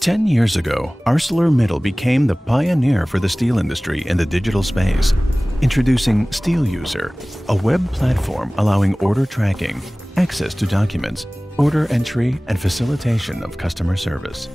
Ten years ago, ArcelorMittal became the pioneer for the steel industry in the digital space, introducing SteelUser, a web platform allowing order tracking, access to documents, order entry, and facilitation of customer service.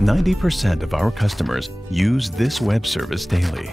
90% of our customers use this web service daily.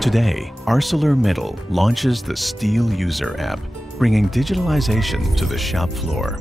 Today, ArcelorMittal launches the SteelUser app, bringing digitalization to the shop floor.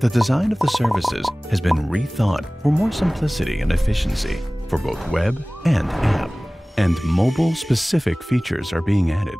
The design of the services has been rethought for more simplicity and efficiency for both web and app, and mobile-specific features are being added.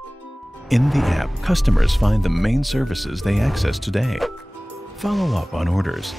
In the app, customers find the main services they access today. Follow up on orders,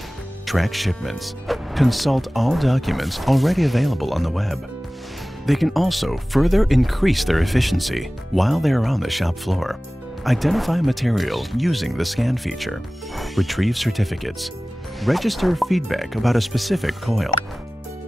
track shipments, consult all documents already available on the web. They can also further increase their efficiency while they are on the shop floor Identify material using the scan feature. Retrieve certificates. Register feedback about a specific coil.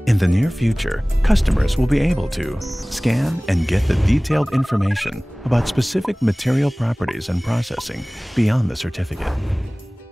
In the near future, customers will be able to scan and get the detailed information about specific material properties and processing beyond the certificate.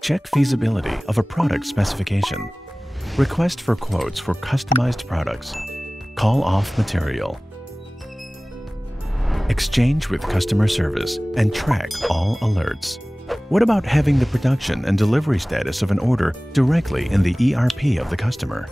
Check feasibility of a product specification. Request for quotes for customized products. Call off material exchange with customer service, and track all alerts. What about having the production and delivery status of an order directly in the ERP of the customer?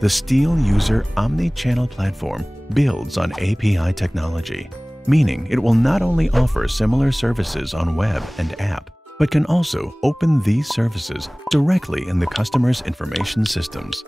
The Steel User Omni-Channel platform builds on API technology, meaning it will not only offer similar services on web and app, but can also open these services directly in the customer's information systems.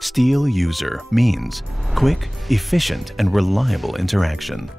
Steel User means quick, efficient, and reliable interaction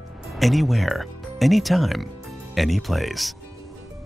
anywhere, anytime, any place.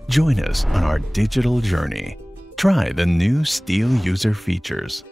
Join us on our digital journey. Try the new Steel user features.